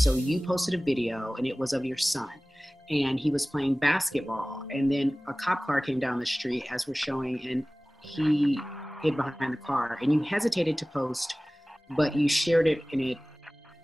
So you posted a video and it was of your son and he was playing basketball. And then a cop car came down the street as we're showing and he hid behind the car. And you hesitated to post, but you shared it and it,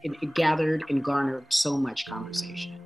it, it gathered and garnered so much conversation.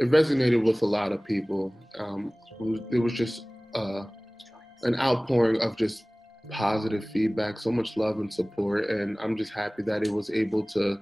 It resonated with a lot of people. Um, it, was, it was just uh, an outpouring of just positive feedback, so much love and support. And I'm just happy that it was able to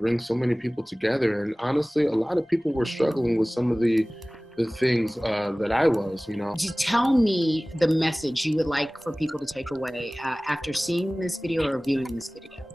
bring so many people together. And honestly, a lot of people were struggling with some of the the things uh, that I was, you know. You tell me the message you would like for people to take away uh, after seeing this video or viewing this video.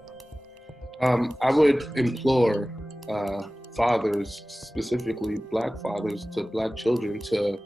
Um, I would implore uh, fathers, specifically Black fathers, to Black children to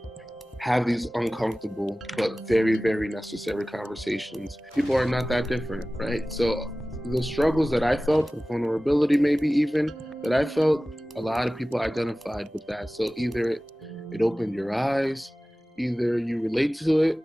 have these uncomfortable but very, very necessary conversations. People are not that different, right? So the struggles that I felt, the vulnerability maybe even that I felt, a lot of people identified with that. So either it, it opened your eyes, either you relate to it.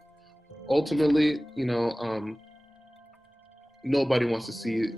Ultimately, you know, um, nobody wants to see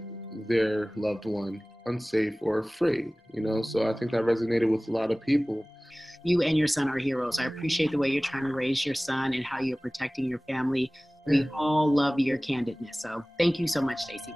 their loved one unsafe or afraid, you know. So I think that resonated with a lot of people you and your son are heroes. I appreciate the way you're trying to raise your son and how you're protecting your family. We all love your candidness. So thank you so much, Stacey.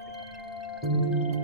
Música